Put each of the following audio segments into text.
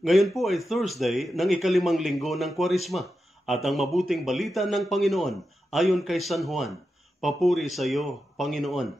Ngayon po ay Thursday ng ikalimang linggo ng Kwarisma at ang mabuting balita ng Panginoon ayon kay San Juan. Papuri sa iyo, Panginoon.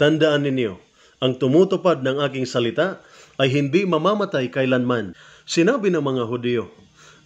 Tandaan ninyo, ang tumutupad ng aking salita ay hindi mamamatay kailanman. Sinabi ng mga Hudyo,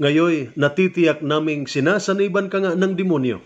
Ngayoy, natitiyak naming sinasaniban ka nga ng demonyo.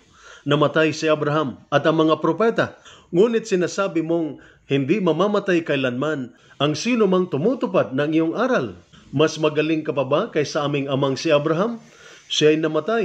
Namatay si Abraham at ang mga propeta. Ngunit sinasabi mong hindi mamamatay kailanman ang sino mang tumutupad ng iyong aral. Mas magaling ka pa ba kaysa aming amang si Abraham? Siya ay namatay.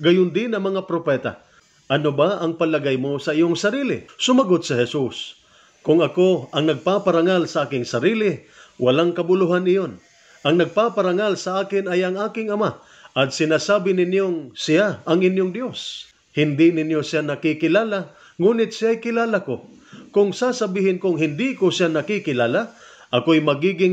Gayon din ang mga propeta. Ano ba ang palagay mo sa iyong sarili? Sumagot sa Jesus. Kung ako ang nagpaparangal sa aking sarili, walang kabuluhan iyon. Ang nagpaparangal sa akin ay ang aking ama at sinasabi ninyong siya ang inyong Diyos. Hindi ninyo siya nakikilala, ngunit siya ay kilala ko. Kung sasabihin kong hindi ko siya nakikilala, ako'y magiging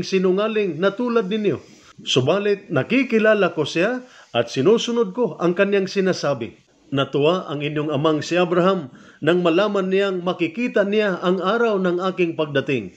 sinungaling na tulad ninyo. Subalit nakikilala ko siya at sinusunod ko ang kanyang sinasabi. Natuwa ang inyong amang si Abraham nang malaman niyang makikita niya ang araw ng aking pagdating.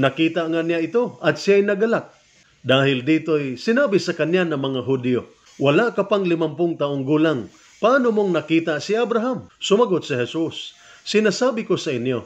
Nakita nga niya ito at siya ay nagalak. Dahil dito'y sinabi sa kanya ng mga Hudyo, Wala ka pang limampung taong gulang. Paano mong nakita si Abraham? Sumagot si Jesus, Sinasabi ko sa inyo,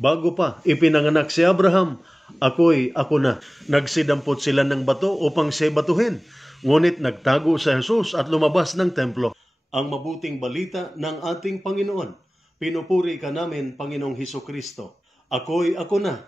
bago pa ipinanganak si Abraham, ako'y ako na. Nagsidampot sila ng bato upang siya. Ngunit nagtago sa Jesus at lumabas ng templo. Ang mabuting balita ng ating Panginoon. Pinupuri ka namin, Panginoong Heso Kristo. Ako'y ako na.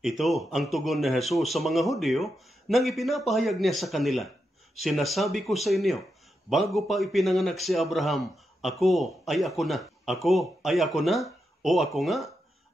Ito ang tugon ni Jesus sa mga Hudyo nang ipinapahayag niya sa kanila. Sinasabi ko sa inyo, bago pa ipinanganak si Abraham, ako ay ako na. Ako ay ako na o ako nga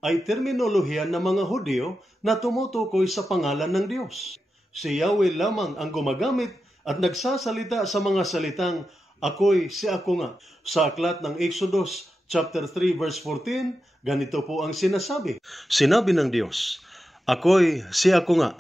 ay terminolohiya ng mga Hudyo na tumutukoy sa pangalan ng Diyos. Si Yahweh lamang ang gumagamit at nagsasalita sa mga salitang ako'y si ako nga. Sa aklat ng Exodus chapter 3 verse 14, ganito po ang sinasabi. Sinabi ng Diyos, ako'y si ako nga.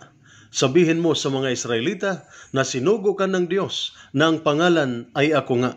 Sabihin mo sa mga Israelita na sinugo ka ng Diyos na ang pangalan ay ako nga.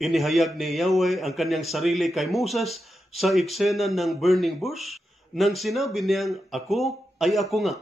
Inihayag ni Yahweh ang kanyang sarili kay Moses sa eksena ng burning bush nang sinabi niyang ako ay ako nga.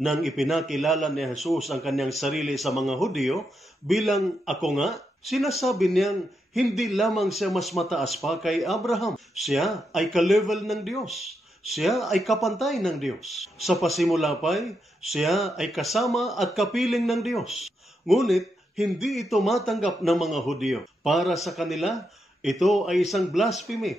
Nang ipinakilala ni Jesus ang kanyang sarili sa mga Hudyo bilang ako nga sinasabi niyang hindi lamang siya mas mataas pa kay Abraham. Siya ay ka-level ng Diyos. Siya ay kapantay ng Diyos. Sa pasimula pa'y siya ay kasama at kapiling ng Diyos. Ngunit hindi ito matanggap ng mga Hudyo. Para sa kanila ito ay isang blasphemy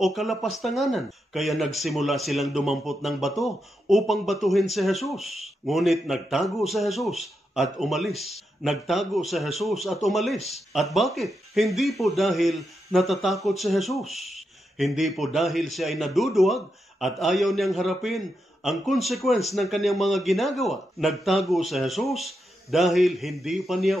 o kalapastanganan. Kaya nagsimula silang dumampot ng bato upang batuhin si Jesus. Ngunit nagtago si Jesus at umalis. Nagtago si Jesus at umalis. At bakit? Hindi po dahil natatakot si Jesus. Hindi po dahil siya ay naduduwag at ayaw niyang harapin ang consequence ng kanyang mga ginagawa. Nagtago si Jesus dahil hindi pa niya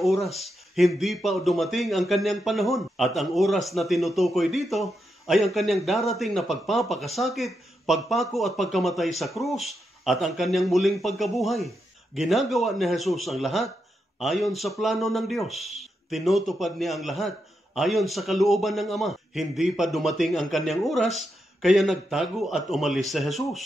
oras hindi pa dumating ang kanyang panahon at ang oras na tinutukoy dito ay ang kanyang darating na pagpapakasakit, pagpako at pagkamatay sa krus at ang kanyang muling pagkabuhay. Ginagawa ni Jesus ang lahat ayon sa plano ng Diyos. Tinutupad niya ang lahat ayon sa kalooban ng Ama. Hindi pa dumating ang kanyang oras, kaya nagtago at umalis si Jesus.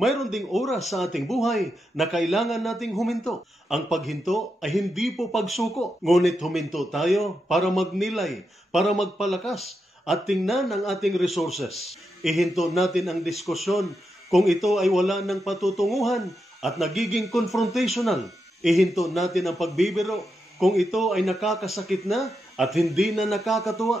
Mayroon ding oras sa ating buhay na kailangan nating huminto. Ang paghinto ay hindi po pagsuko, ngunit huminto tayo para magnilay, para magpalakas, at tingnan ang ating resources. Ihinto natin ang diskusyon kung ito ay wala ng patutunguhan at nagiging confrontational. Ihinto natin ang pagbibiro kung ito ay nakakasakit na at hindi na nakakatuwa.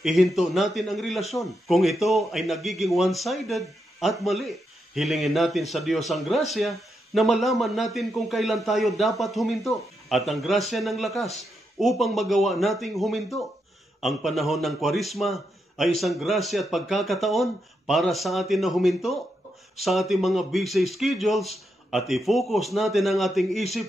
Ihinto natin ang relasyon kung ito ay nagiging one-sided at mali. Hilingin natin sa Diyos ang grasya na malaman natin kung kailan tayo dapat huminto at ang grasya ng lakas upang magawa nating huminto. Ang panahon ng kwarisma ay isang grasya at pagkakataon para sa atin na huminto sa ating mga busy schedules at i-focus natin ang ating isip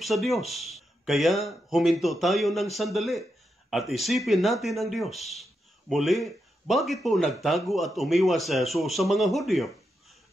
sa Diyos. Kaya huminto tayo ng sandali at isipin natin ang Diyos. Muli, bakit po nagtago at umiwas sa Jesus sa mga Hudyo?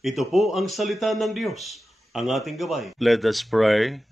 Ito po ang salita ng Diyos, ang ating gabay. Let us pray.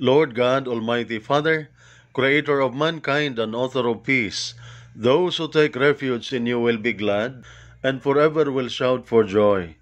Lord God, Almighty Father, Creator of mankind and author of peace, those who take refuge in you will be glad and forever will shout for joy.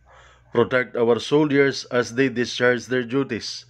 Protect our soldiers as they discharge their duties.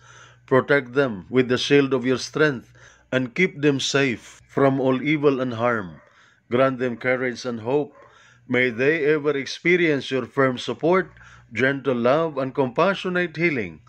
Protect them with the shield of your strength and keep them safe from all evil and harm. Grant them courage and hope. May they ever experience your firm support, gentle love, and compassionate healing.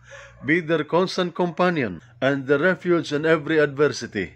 Be their constant companion and their refuge in every adversity.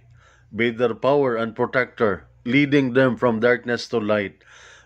Be their power and protector, leading them from darkness to light.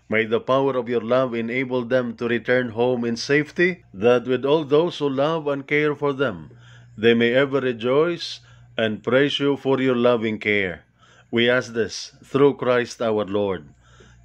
May the power of your love enable them to return home in safety, that with all those who love and care for them, they may ever rejoice and praise you for your loving care. We ask this through Christ our Lord.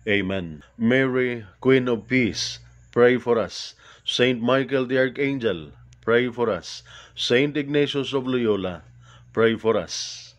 Amen. Mary, Queen of Peace, pray for us. Saint Michael the Archangel, pray for us. Saint Ignatius of Loyola, pray for us.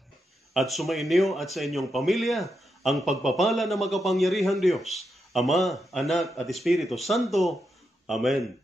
At sumainyo at sa inyong pamilya ang pagpapala ng makapangyarihang Diyos, Ama, Anak at Espiritu Santo. Amen.